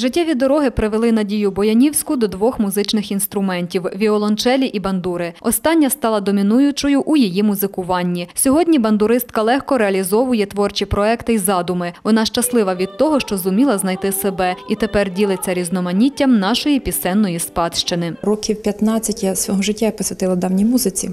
Життєві дороги привели Надію Боянівську до двох музичних інструментів віолончелі і бандури. Остання стала домінуючою у її музикуванні. Сьогодні бандуристка легко реалізовує творчі проекти й задуми. Вона щаслива від того, що зуміла знайти себе, і тепер ділиться різноманіттям нашої пісенної спадщини. Років 15 я свого життя посвятила давній музиці.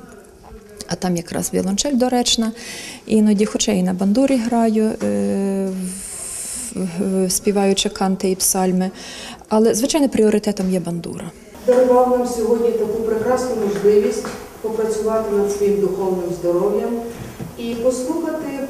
А там якраз віолончель доречна. Іноді, хоча і на бандурі граю, е, співаючи канти і псальми. Але, звичайно, пріоритетом є бандура. дарував нам сьогодні таку прекрасну можливість попрацювати над своїм духовним здоров'ям і послухати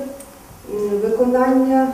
виконання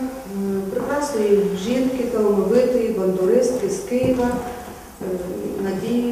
прекрасної жінки, талановитої бандуристки з Києва е, Надії.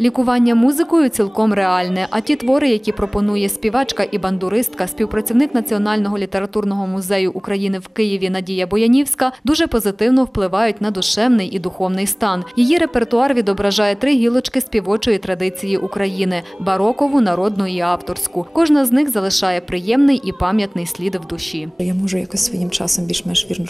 Лікування музикою цілком реальне. А ті твори, які пропонує співачка і бандуристка, співпрацівник Національного літературного музею України в Києві Надія Боянівська, дуже позитивно впливають на душевний і духовний стан. Її репертуар відображає три гілочки співочої традиції України барокову, народну і авторську. Кожна з них залишає приємний і пам'ятний слід в душі. Я можу якось своїм часом більш-менш вірно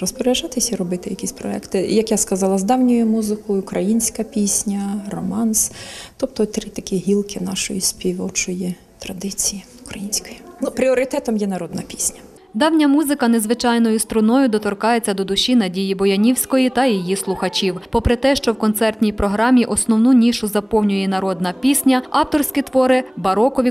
розпоряджатися робити якісь проекти. Як я сказала, з давньою музикою, українська пісня, романс. Тобто три такі гілки нашої співочої традиції української. Ну, пріоритетом є народна пісня. Давня музика незвичайною струною доторкається до душі Надії Боянівської та її слухачів. Попри те, що в концертній програмі основну нішу заповнює народна пісня, авторські твори, барокові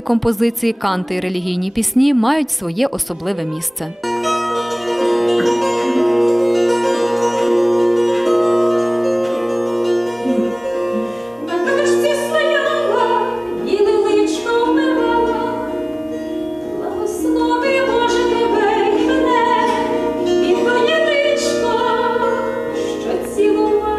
композиції, канти і релігійні пісні мають своє особливе місце.